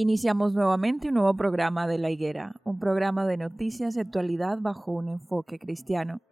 Iniciamos nuevamente un nuevo programa de La Higuera, un programa de noticias y actualidad bajo un enfoque cristiano.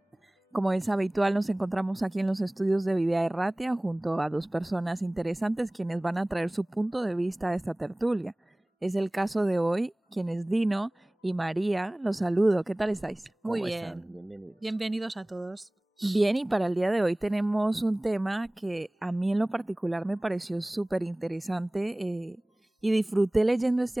Como es habitual, nos encontramos aquí en los estudios de Videa Erratia junto a dos personas interesantes quienes van a traer su punto de vista a esta tertulia. Es el caso de hoy, quienes Dino y María. Los saludo. ¿Qué tal estáis? Muy bien. Bienvenidos. Bienvenidos a todos. Bien, y para el día de hoy tenemos un tema que a mí en lo particular me pareció súper interesante eh, y disfruté leyendo este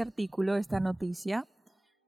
artículo, esta noticia.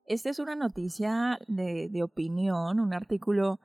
Esta es una noticia de, de opinión, un artículo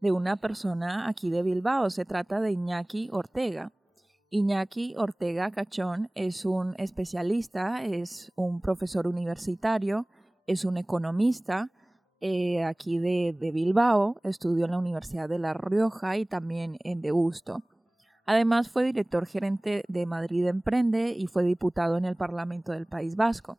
de una persona aquí de Bilbao. Se trata de Iñaki Ortega. Iñaki Ortega Cachón es un especialista, es un profesor universitario, es un economista eh, aquí de, Bilbao, estudió en la Universidad de La Rioja y también en Deusto. Además fue director gerente de Madrid Emprende y fue diputado en el Parlamento del País Vasco.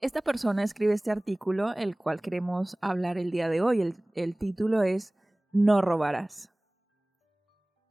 Esta persona escribe este artículo, el cual queremos hablar el día de hoy. el título es No robarás.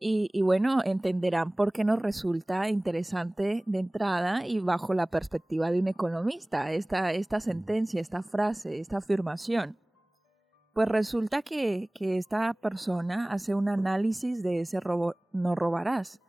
Y, bueno, entenderán por qué nos resulta interesante de entrada y bajo la perspectiva de un economista esta, esta sentencia, esta frase, esta afirmación. Pues resulta que, esta persona hace un análisis de ese robo, no robarás.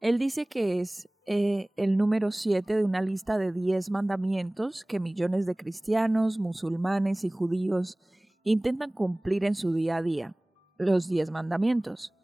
Él dice que es eh, el número 7 de una lista de 10 mandamientos que millones de cristianos, musulmanes y judíos intentan cumplir en su día a día. Los 10 mandamientos.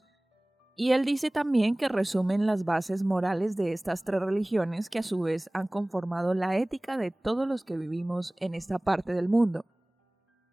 Y él dice también que resumen las bases morales de estas tres religiones que a su vez han conformado la ética de todos los que vivimos en esta parte del mundo.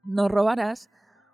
No robarás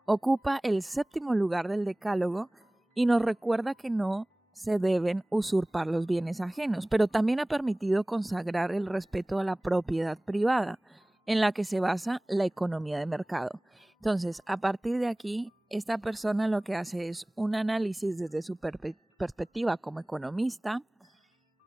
ocupa el séptimo lugar del decálogo y nos recuerda que no se deben usurpar los bienes ajenos, pero también ha permitido consagrar el respeto a la propiedad privada, en la que se basa la economía de mercado. Entonces, a partir de aquí, esta persona lo que hace es un análisis desde su perspectiva como economista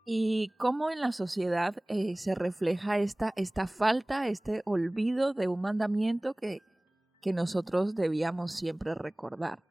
y cómo en la sociedad eh, se refleja esta, esta falta, este olvido de un mandamiento que, que nosotros debíamos siempre recordar.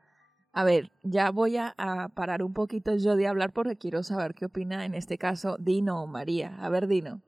A ver, ya voy a, parar un poquito yo de hablar porque quiero saber qué opina en este caso Dino o María. A ver, Dino.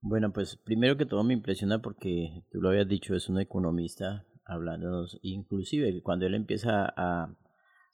Bueno, pues primero que todo me impresiona porque tú lo habías dicho, es un economista hablando, inclusive cuando él empieza a,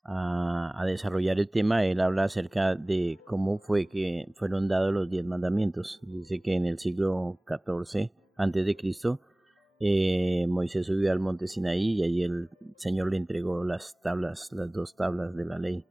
a, desarrollar el tema, él habla acerca de cómo fue que fueron dados los diez mandamientos. Dice que en el siglo XIV antes de Cristo, eh, Moisés subió al monte Sinaí y allí el Señor le entregó las tablas, las dos tablas de la ley.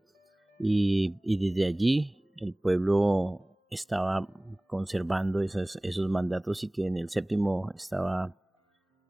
Y, desde allí el pueblo estaba conservando esos mandatos y que en el séptimo estaba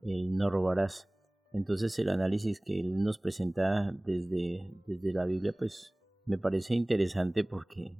el no robarás. Entonces el análisis que él nos presenta desde, desde la Biblia, pues me parece interesante porque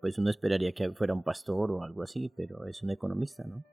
pues uno esperaría que fuera un pastor o algo así, pero es un economista, ¿no?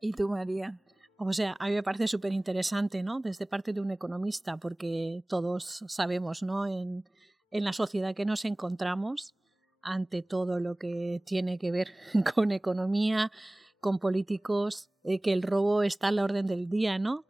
¿Y tú, María? O sea, a mí me parece súper interesante, ¿no? Desde parte de un economista, porque todos sabemos, ¿no? En, en la sociedad que nos encontramos ante todo lo que tiene que ver con economía, con políticos, eh, que el robo está a la orden del día, ¿no?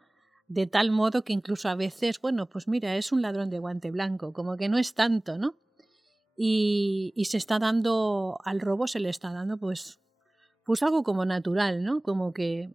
De tal modo que incluso a veces, bueno, pues mira, es un ladrón de guante blanco, como que no es tanto, ¿no? Y, y se está dando, al robo se le está dando pues, pues algo como natural, ¿no? Como que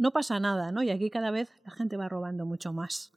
no pasa nada, ¿no? Y aquí cada vez la gente va robando mucho más.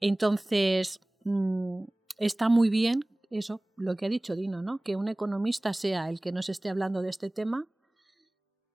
Entonces, mm, está muy bien eso, lo que ha dicho Dino, ¿no? Que un economista sea el que nos esté hablando de este tema,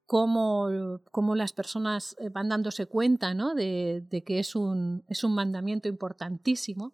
cómo, cómo las personas eh, van dándose cuenta, ¿no? De, de, que es un, es un mandamiento importantísimo,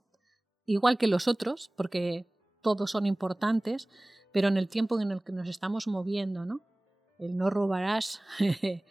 igual que los otros, porque todos son importantes, pero en el tiempo en el que nos estamos moviendo, ¿no? El no robarás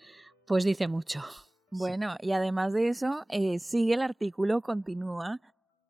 pues dice mucho. Bueno, y además de eso, eh, sigue el artículo, continúa.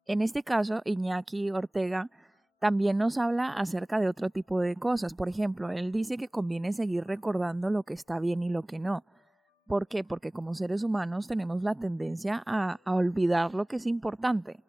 En este caso, Iñaki Ortega también nos habla acerca de otro tipo de cosas. Por ejemplo, él dice que conviene seguir recordando lo que está bien y lo que no. ¿Por qué? Porque como seres humanos tenemos la tendencia a, olvidar lo que es importante.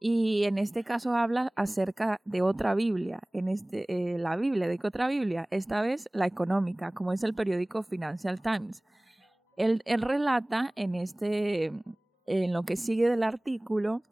Y en este caso habla acerca de otra Biblia, en este, eh, la Biblia, ¿de qué otra Biblia? Esta vez la económica, como es el periódico Financial Times. Él, relata en, este, en lo que sigue del artículo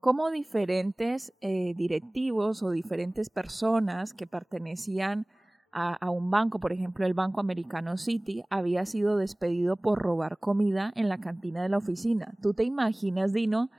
cómo diferentes eh, directivos o diferentes personas que pertenecían a, a, un banco, por ejemplo el Banco Americano City, había sido despedido por robar comida en la cantina de la oficina. ¿Tú te imaginas, Dino,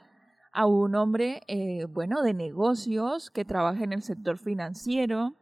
a un hombre, eh, bueno, de negocios que trabaja en el sector financiero,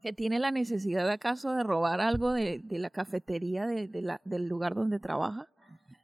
que tiene la necesidad acaso de robar algo de, la cafetería de, la, del lugar donde trabaja.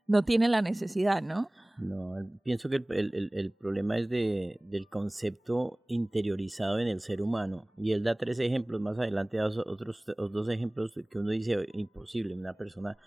No tiene la necesidad, ¿no? No, pienso que el, el, problema es de, del concepto interiorizado en el ser humano. Y él da tres ejemplos, más adelante da otros, dos ejemplos que uno dice imposible, una persona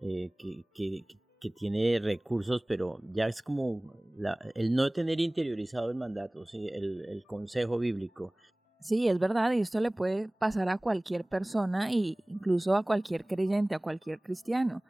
eh, que, que, que, tiene recursos, pero ya es como la, el no tener interiorizado el mandato, ¿sí? el, el consejo bíblico, Sí, es verdad, y esto le puede pasar a cualquier persona e incluso a cualquier creyente, a cualquier cristiano.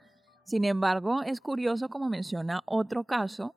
Sin embargo, es curioso, como menciona otro caso,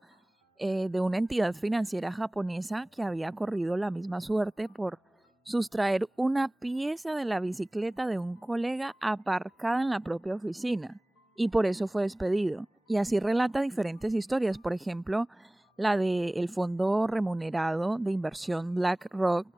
eh, de una entidad financiera japonesa que había corrido la misma suerte por sustraer una pieza de la bicicleta de un colega aparcada en la propia oficina, y por eso fue despedido. Y así relata diferentes historias, por ejemplo, la del el fondo remunerado de inversión BlackRock,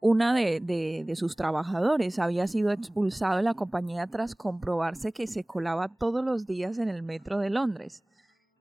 una de, de, sus trabajadores había sido expulsado de la compañía tras comprobarse que se colaba todos los días en el metro de Londres.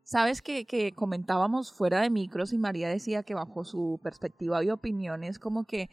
Sabes que, que comentábamos fuera de micros y María decía que bajo su perspectiva y opiniones como que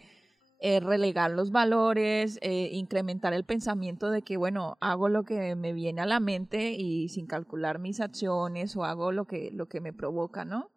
eh, relegar los valores, eh, incrementar el pensamiento de que, bueno, hago lo que me viene a la mente y sin calcular mis acciones o hago lo que, lo que me provoca, ¿no?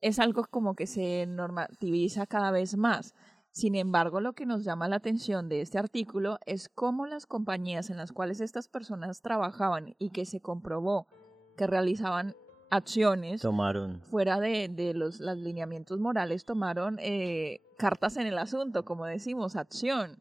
Es algo como que se normativiza cada vez más. Sin embargo, lo que nos llama la atención de este artículo es cómo las compañías en las cuales estas personas trabajaban y que se comprobó que realizaban acciones tomaron. fuera de, de los lineamientos morales tomaron eh, cartas en el asunto como decimos acción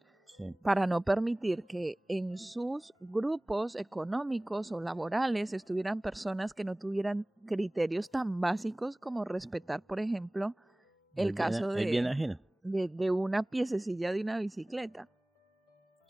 para no permitir que en sus grupos económicos o laborales estuvieran personas que no tuvieran criterios tan básicos como respetar por ejemplo el, caso de el bien ajeno de, de una piececilla de una bicicleta.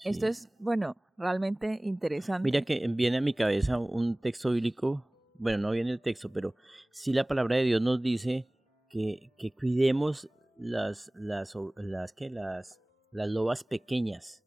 Esto es, bueno, realmente interesante. Mira que viene a mi cabeza un texto bíblico, bueno, no viene el texto, pero sí la palabra de Dios nos dice que, que cuidemos las, las, las, que las, las lobas pequeñas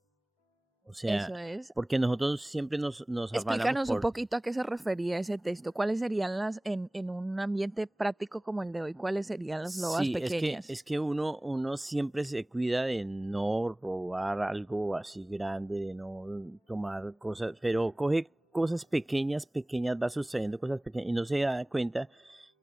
o sea, porque nosotros siempre nos, nos Explícanos un poquito a qué se refería ese texto. ¿Cuáles serían las, en, en un ambiente práctico como el de hoy, cuáles serían las lobas pequeñas? Es que, es que uno, uno siempre se cuida de no robar algo así grande, de no tomar cosas, pero coge cosas pequeñas, pequeñas, va sustrayendo cosas pequeñas y no se da cuenta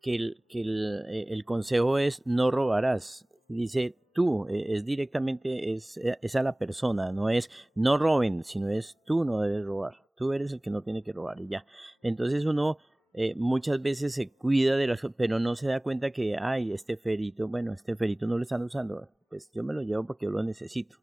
que el, que el, eh, el consejo es no robarás. Dice, tú, e, es directamente, es, e, es a la persona, no es no roben, sino es tú no debes robar, tú eres el que no tiene que robar y ya. Entonces uno eh, muchas veces se cuida de las pero no se da cuenta que, ay, este ferito, bueno, este ferito no lo están usando, pues yo me lo llevo porque yo lo necesito.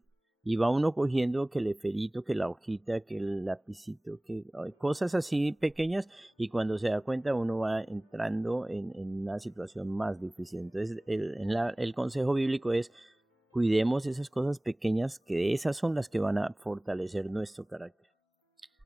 Y va uno cogiendo que el eferito, que la hojita, que el lapicito, que cosas así pequeñas y cuando se da cuenta uno va entrando en, en una situación más difícil. Entonces el, consejo bíblico es cuidemos esas cosas pequeñas que esas son las que van a fortalecer nuestro carácter.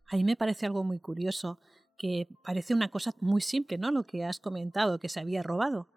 Ahí me parece algo muy curioso, que parece una cosa muy simple, ¿no? Lo que has comentado, que se había robado.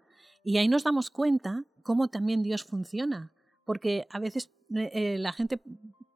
Y ahí nos damos cuenta cómo también Dios funciona, porque a veces eh, eh, la gente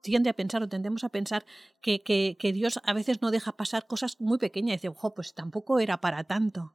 tiende a pensar o tendemos a pensar que, que, que, Dios a veces no deja pasar cosas muy pequeñas y dice, ojo, pues tampoco era para tanto.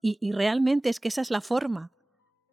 Y, y realmente es que esa es la forma.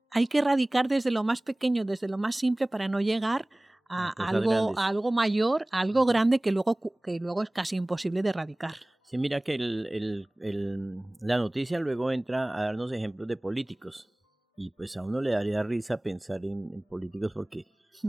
Hay que erradicar desde lo más pequeño, desde lo más simple, para no llegar a, algo, a algo mayor, a algo grande que luego, que luego es casi imposible de erradicar. Sí, mira que el, el, el, la noticia luego entra a darnos ejemplos de políticos. Y pues a uno le daría risa pensar en, en políticos porque,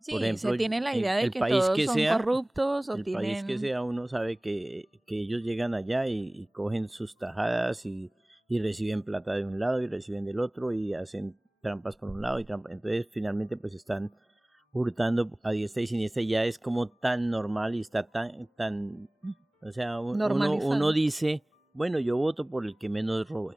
sí, por ejemplo, se tiene la idea de que todos que son sea, corruptos o el tienen... país que sea, uno sabe que, que ellos llegan allá y, y cogen sus tajadas y, y, reciben plata de un lado y reciben del otro y hacen trampas por un lado y trampas. Entonces, finalmente, pues están hurtando a diestra y siniestra y ya es como tan normal y está tan, tan o sea, uno, uno dice, bueno, yo voto por el que menos robe.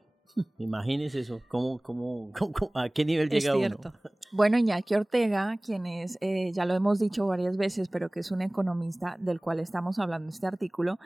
Imagínese eso, ¿cómo, cómo, cómo, a qué nivel es llega cierto. uno? Bueno, Iñaki Ortega, quien es, eh, ya lo hemos dicho varias veces, pero que es un economista del cual estamos hablando en este artículo,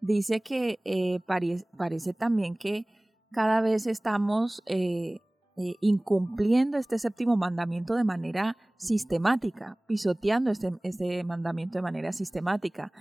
dice que eh, parece, parece también que cada vez estamos eh, eh, incumpliendo este séptimo mandamiento de manera sistemática, pisoteando este, este mandamiento de manera sistemática.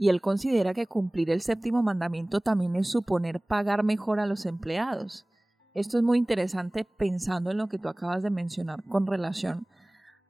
Y él considera que cumplir el séptimo mandamiento también es suponer pagar mejor a los empleados. Esto es muy interesante pensando en lo que tú acabas de mencionar con relación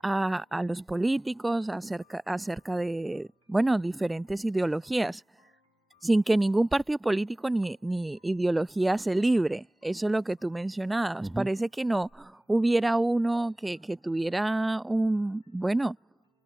a, a los políticos, acerca, acerca de, bueno, diferentes ideologías, sin que ningún partido político ni, ni ideología se libre. Eso es lo que tú mencionabas. Uh -huh. Parece que no hubiera uno que, que tuviera un, bueno,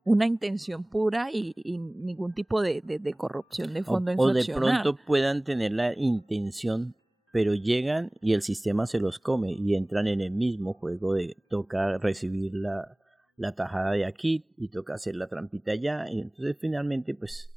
una intención pura y, y ningún tipo de, de, de, corrupción de fondo o, en su o de pronto puedan tener la intención pero llegan y el sistema se los come y entran en el mismo juego de toca recibir la, la tajada de aquí y toca hacer la trampita allá y entonces finalmente pues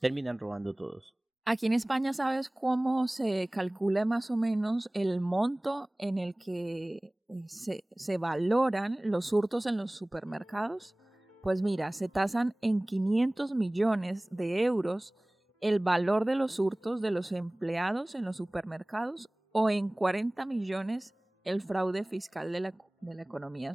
terminan robando todos. Aquí en España, ¿sabes cómo se calcula más o menos el monto en el que se, se valoran los hurtos en los supermercados? Pues mira, se tasan en 500 millones de euros el valor de los hurtos de los empleados en los supermercados o en 40 millones el fraude fiscal de la, de la economía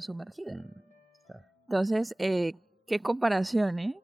sumergida. Entonces, eh, qué comparación, ¿eh?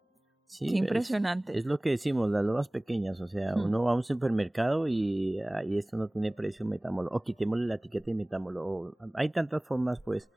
Sí, Qué impresionante. Es, es, lo que decimos, las loas pequeñas. O sea, uno va a un supermercado y, y esto no tiene precio, metámoslo. O quitémosle la etiqueta y metámoslo. O, hay tantas formas, pues.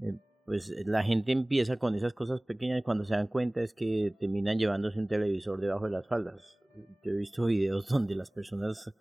Eh, pues la gente empieza con esas cosas pequeñas y cuando se dan cuenta es que terminan llevándose un televisor debajo de las faldas. Yo he visto videos donde las personas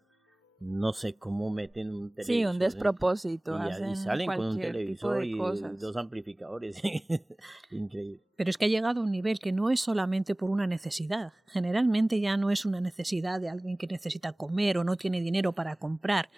no sé cómo meten un televisor. Sí, un despropósito. Y, hacen y salen con un televisor y cosas. dos amplificadores. Increíble. Pero es que ha llegado a un nivel que no es solamente por una necesidad. Generalmente ya no es una necesidad de alguien que necesita comer o no tiene dinero para comprar.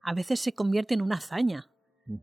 A veces se convierte en una hazaña.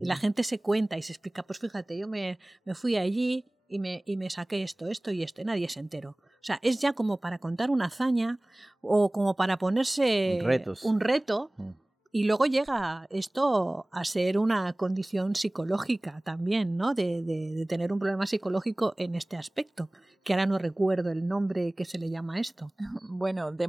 Y la gente se cuenta y se explica, pues fíjate, yo me, me fui allí y me, y me saqué esto, esto y esto, y nadie se enteró. O sea, es ya como para contar una hazaña o como para ponerse Retos. un reto. Mm. Y luego llega esto a ser una condición psicológica también, ¿no? De, de, de, tener un problema psicológico en este aspecto, que ahora no recuerdo el nombre que se le llama a esto. Bueno, de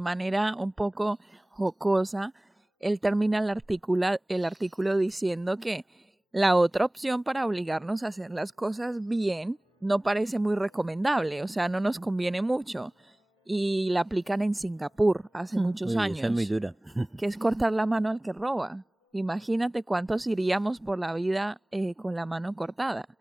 manera un poco jocosa, él termina el artículo, el artículo diciendo que la otra opción para obligarnos a hacer las cosas bien no parece muy recomendable, o sea, no nos conviene mucho. Y la aplican en Singapur hace mm. muchos Uy, años. Esa es muy dura. Que es cortar la mano al que roba. Imagínate cuántos iríamos por la vida eh, con la mano cortada.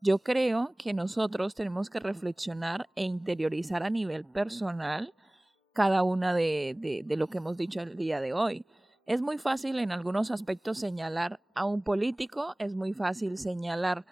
Yo creo que nosotros tenemos que reflexionar e interiorizar a nivel personal cada una de, de, de lo que hemos dicho el día de hoy. Es muy fácil en algunos aspectos señalar a un político, es muy fácil señalar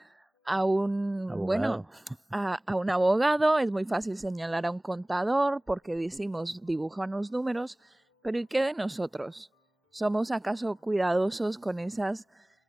a un abogado. bueno a, a, un abogado es muy fácil señalar a un contador porque decimos dibujan los números pero y qué de nosotros somos acaso cuidadosos con esas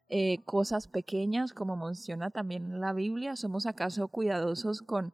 eh, cosas pequeñas como menciona también la Biblia somos acaso cuidadosos con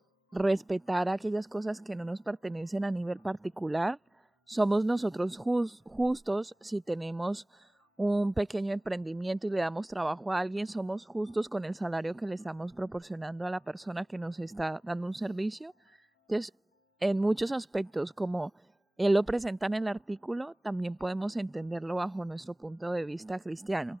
respetar aquellas cosas que no nos pertenecen a nivel particular somos nosotros just, justos si tenemos un pequeño emprendimiento y le damos trabajo a alguien, somos justos con el salario que le estamos proporcionando a la persona que nos está dando un servicio. Entonces, en muchos aspectos, como él lo presenta en el artículo, también podemos entenderlo bajo nuestro punto de vista cristiano.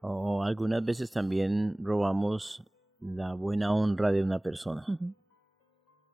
O algunas veces también robamos la buena honra de una persona.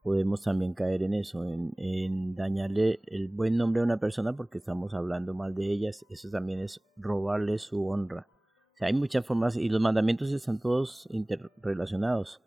Podemos también caer en eso, en, en, dañarle el buen nombre a una persona porque estamos hablando mal de ellas. Eso también es robarle su honra. O sea, hay muchas formas y los mandamientos están todos interrelacionados.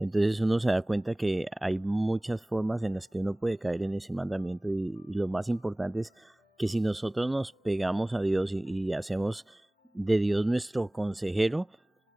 Entonces uno se da cuenta que hay muchas formas en las que uno puede caer en ese mandamiento y, lo más importante es que si nosotros nos pegamos a Dios y, hacemos de Dios nuestro consejero,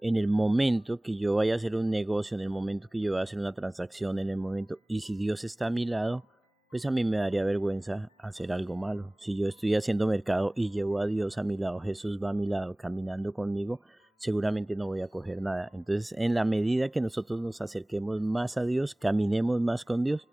en el momento que yo vaya a hacer un negocio, en el momento que yo vaya a hacer una transacción, en el momento, y si Dios está a mi lado, pues a mí me daría vergüenza hacer algo malo. Si yo estoy haciendo mercado y llevo a Dios a mi lado, Jesús va a mi lado caminando conmigo, seguramente no voy a coger nada. Entonces, en la medida que nosotros nos acerquemos más a Dios, caminemos más con Dios,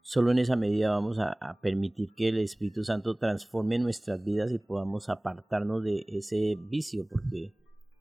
solo en esa medida vamos a, permitir que el Espíritu Santo transforme nuestras vidas y podamos apartarnos de ese vicio, porque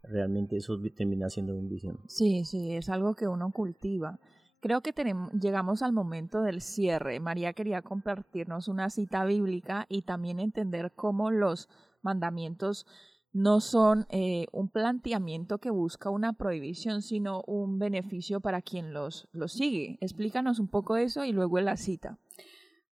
realmente eso termina siendo un vicio. Sí, sí, es algo que uno cultiva. Creo que tenemos, llegamos al momento del cierre. María quería compartirnos una cita bíblica y también entender cómo los mandamientos no son eh, un planteamiento que busca una prohibición, sino un beneficio para quien los, los sigue. Explícanos un poco eso y luego la cita.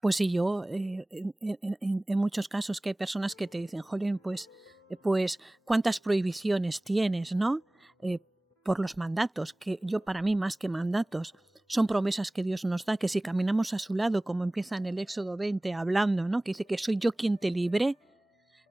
Pues sí, yo, eh, en, muchos casos que hay personas que te dicen, Jolín, pues, eh, pues cuántas prohibiciones tienes, ¿no? por los mandatos, que yo para mí más que mandatos, son promesas que Dios nos da, que si caminamos a su lado, como empieza en el Éxodo 20 hablando, ¿no? que dice que soy yo quien te libre,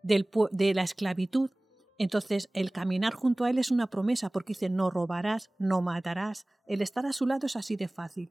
de la esclavitud. Entonces, el caminar junto a Él es una promesa, porque dice, no robarás, no matarás. El estar a su lado es así de fácil.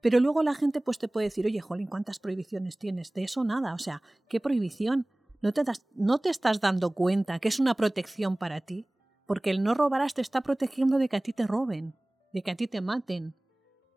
Pero luego la gente pues te puede decir, oye, Jolín, ¿cuántas prohibiciones tienes? De eso nada. O sea, ¿qué prohibición? ¿No te, das, ¿No te estás dando cuenta que es una protección para ti? Porque el no robarás te está protegiendo de que a ti te roben, de que a ti te maten,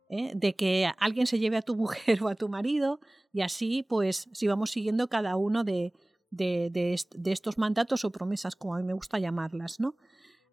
¿eh? de que alguien se lleve a tu mujer o a tu marido y así pues si vamos siguiendo cada uno de, de, estos mandatos o promesas, como a mí me gusta llamarlas, ¿no?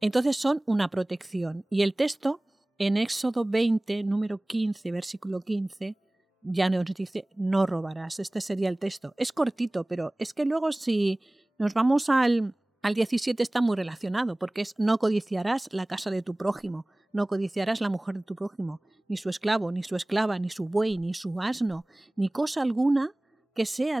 Entonces son una protección. Y el texto, en Éxodo 20, número 15, versículo 15, ya nos dice, no robarás. Este sería el texto. Es cortito, pero es que luego si nos vamos al, al 17 está muy relacionado, porque es no codiciarás la casa de tu prójimo, no codiciarás la mujer de tu prójimo, ni su esclavo, ni su esclava, ni su buey, ni su asno, ni cosa alguna que sea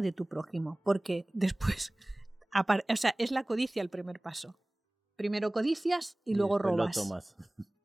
de tu prójimo, porque después, o sea, es la codicia el primer paso. Primero codicias y, luego robas.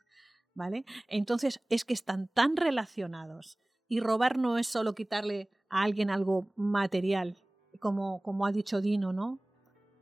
¿Vale? Entonces es que están tan relacionados y robar no es solo quitarle a alguien algo material, como, como ha dicho Dino, ¿no?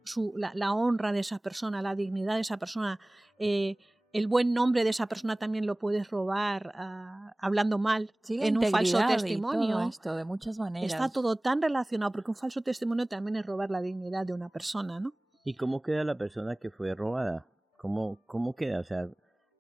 Su, la, la, honra de esa persona, la dignidad de esa persona, eh, el buen nombre de esa persona también lo puedes robar uh, hablando mal en un falso testimonio. esto, de muchas maneras. Está todo tan relacionado porque un falso testimonio también es robar la dignidad de una persona, ¿no? ¿Y cómo queda la persona que fue robada? ¿Cómo, cómo queda? O sea,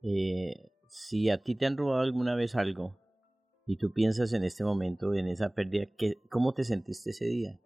eh, si a ti te han robado alguna vez algo y tú piensas en este momento, en esa pérdida, ¿qué, ¿cómo te sentiste ese día?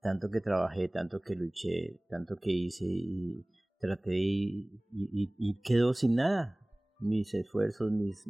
Tanto que trabajé, tanto que luché, tanto que hice y traté y, quedó sin nada. Mis esfuerzos, mis,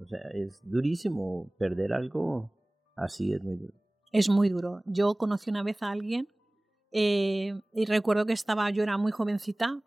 o sea, es durísimo perder algo así, es muy duro. Es muy duro. Yo conocí una vez a alguien eh, y recuerdo que estaba, yo era muy jovencita,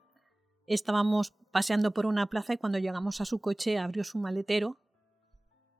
estábamos paseando por una plaza y cuando llegamos a su coche abrió su maletero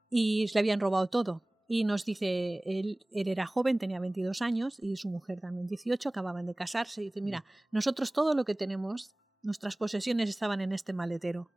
y le habían robado todo. Y nos dice, él, él, era joven, tenía 22 años y su mujer también 18, acababan de casarse. Y dice, mira, nosotros todo lo que tenemos, nuestras posesiones estaban en este maletero.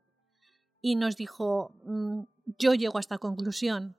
Y nos dijo, mm, yo llego a esta conclusión,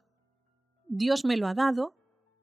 Dios me lo ha dado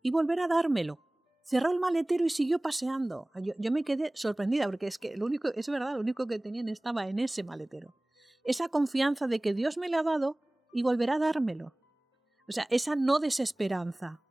y volverá a dármelo. Cerró el maletero y siguió paseando. Yo, yo me quedé sorprendida porque es que lo único, es verdad, lo único que tenían estaba en ese maletero. Esa confianza de que Dios me lo ha dado y volverá a dármelo. O sea, esa no desesperanza.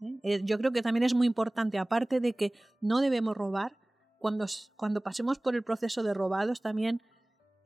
¿eh? Eh, yo creo que también es muy importante, aparte de que no debemos robar, cuando, cuando pasemos por el proceso de robados, también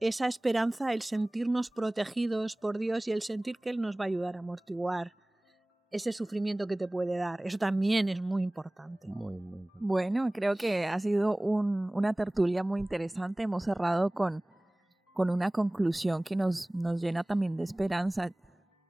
esa esperanza, el sentirnos protegidos por Dios y el sentir que Él nos va a ayudar a amortiguar ese sufrimiento que te puede dar. Eso también es muy importante. Muy, muy importante. Bueno, creo que ha sido un, una tertulia muy interesante. Hemos cerrado con, con una conclusión que nos, nos llena también de esperanza.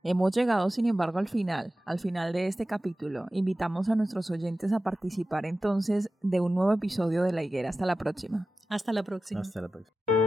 Hemos llegado, sin embargo, al final, al final de este capítulo. Invitamos a nuestros oyentes a participar entonces de un nuevo episodio de La Higuera. Hasta la próxima. Hasta la próxima. Hasta la próxima.